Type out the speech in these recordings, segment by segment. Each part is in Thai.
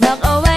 Rock away.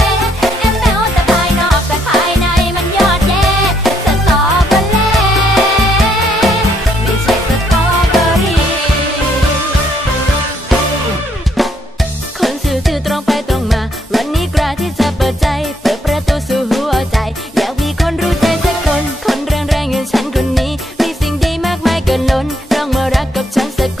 ลองมารักกับฉันสัก